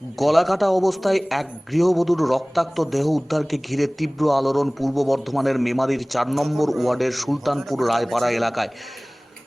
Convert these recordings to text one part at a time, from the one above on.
গলাকাটা অবস্থায় এক গৃহবধূর রক্তাক্ত দেহ উদ্ধারকে ঘিরে তীব্র আলোড়ন পূর্ব বর্ধমানের মেমারির চার নম্বর ওয়ার্ডের সুলতানপুর রায়পাড়া এলাকায়।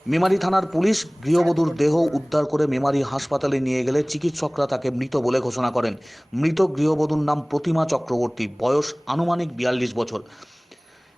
মেমারি থানার পুলিশ গৃহবধূর দেহ উদ্ধার করে মেমারি হাসপাতালে নিয়ে গেলে চিকিৎসকরা তাকে মৃত বলে ঘোষণা করেন। মৃত গৃহবধূর নাম প্রতিমা চক্রবর্তী, বয়স আনুমানিক বিয়াল্লিশ বছর।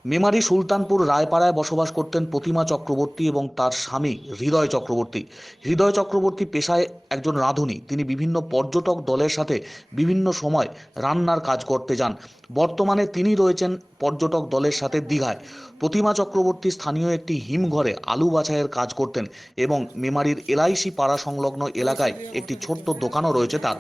মেমারি সুলতানপুর রায়পাড়ায় বসবাস করতেন প্রতিমা চক্রবর্তী এবং তার স্বামী হৃদয় চক্রবর্তী। হৃদয় চক্রবর্তী পেশায় একজন রাঁধুনি। তিনি বিভিন্ন পর্যটক দলের সাথে বিভিন্ন সময় রান্নার কাজ করতে যান। বর্তমানে তিনি রয়েছেন পর্যটক দলের সাথে দীঘায়। প্রতিমা চক্রবর্তী স্থানীয় একটি হিমঘরে আলু বাছাইয়ের কাজ করতেন এবং মেমারির এলআইসি পাড়া সংলগ্ন এলাকায় একটি ছোট্ট দোকানও রয়েছে তার।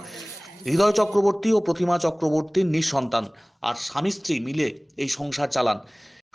হৃদয় চক্রবর্তী ও প্রতিমা চক্রবর্তীর নিঃসন্তান আর স্বামী স্ত্রী মিলে এই সংসার চালান।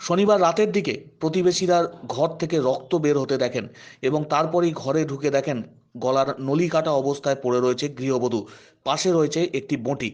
শনিবার রাতের দিকে প্রতিবেশীরা ঘর থেকে রক্ত বের হতে দেখেন এবং তারপরেই ঘরে ঢুকে দেখেন গলার নলি কাটা অবস্থায় পড়ে রয়েছে গৃহবধূ। পাশে রয়েছে একটি বঁটি।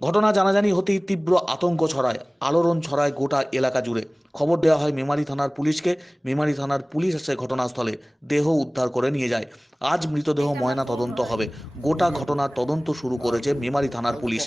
ঘটনা জানাজানি হতেই তীব্র আতঙ্ক ছড়ায় আলোড়ন ছড়ায় গোটা এলাকা জুড়ে। খবর দেওয়া হয় মেমারি থানার পুলিশকে। মেমারি থানার পুলিশ এসে ঘটনাস্থলে দেহ উদ্ধার করে নিয়ে যায়। আজ মৃতদেহ ময়না তদন্ত হবে। গোটা ঘটনার তদন্ত শুরু করেছে মেমারি থানার পুলিশ।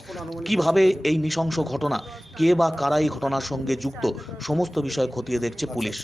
কীভাবে এই নৃশংস ঘটনা কে বা কারা এই ঘটনার সঙ্গে যুক্ত সমস্ত বিষয় খতিয়ে দেখছে পুলিশ।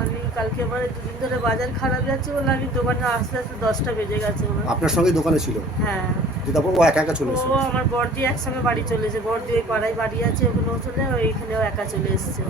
আমি কালকে আমার দুদিন ধরে বাজার খারাপ যাচ্ছে বলে আমি দোকানে আস্তে আস্তে দশটা বেজে গেছে আপনার সঙ্গে দোকানে ছিল? হ্যাঁ। যে তারপর ও একা একা চলে এসেছে। ও আমার বর্দি একসঙ্গে বাড়ি চলেছে বর্দি ওই পাড়ায় বাড়ি আছে ওখানেও চলে ও এখানেও একা চলে এসেছে।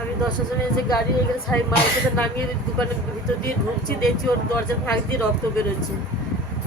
আমি দশটা জনে এসে গাড়ি এখানে সাইড মার্কেটে নামিয়ে দোকানের ভিতর দিয়ে ঢুকছি দেখছি ওর দরজার ফাঁক দিয়ে রক্ত বেরোচ্ছে।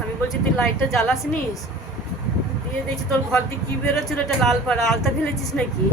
আমি বলছি তুই লাইটটা জ্বালাসনিস? দিয়ে দেখছি তোর ঘর দিয়ে কী বেরোচ্ছিল এটা লাল পাড়া আলতা ফেলেছিস নাকি?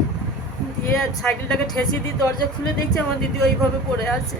দিয়ে সাইকেলটাকে ঠেসিয়ে দিয়ে দরজা খুলে দেখছি আমার দিদি ওইভাবে পড়ে আছে।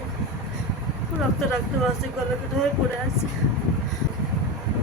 রক্ত রক্ত বাসে গলা হয়ে পড়ে আছে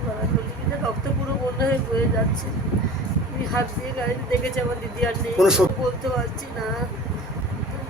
গলা খুলে গিয়ে রক্ত পুরো বন্ধ হয়ে বয়ে যাচ্ছে। আমি হাত দিয়ে গাড়িতে দেখেছি আমার দিদি আর নেই। কোনো বলতে পারছি না।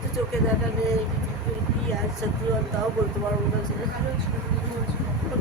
তো চোখে দেখা নেই। কি আছে শত্রু আমি তাও বলতে পারব না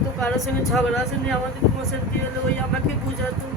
তো কারোর সঙ্গে ঝগড়া আসেনি আমাদের মোশন দিয়ে হলে? ওই আমাকে বুঝাতো।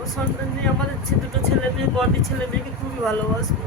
ও সন্তান নিয়ে আমাদের দুটো ছেলে মেয়ে বড়ি ছেলে মেয়েকে খুবই ভালোবাসতো।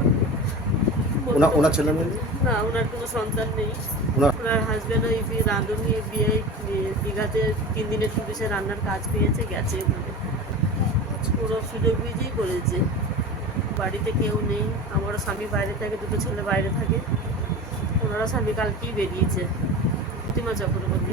ওনার ছেলে মেয়ে না ওনার কোনো সন্তান নেই। ওনার হাজব্যান্ড ওই বি- রাঁধুনি বিয়ে বিয়ে- দীঘাতে তিন দিনের টুরিসে রান্নার কাজ পেয়েছে গেছে ওখানে পুরো সুযোগ বুঝেই করেছে। বাড়িতে কেউ নেই আমারও স্বামী বাইরে থাকে দুটো ছেলে বাইরে থাকে। ওনারা স্বামী কালকেই বেরিয়েছে প্রতিমা চক্রবর্তী।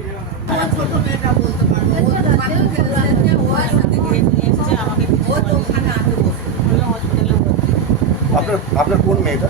আপনার আপনার কোন মেয়েটা?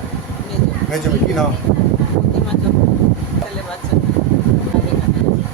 মেয়ে মেয়ে কি নাম প্রতিমা চক্রবর্তী ছেলে বাচ্চা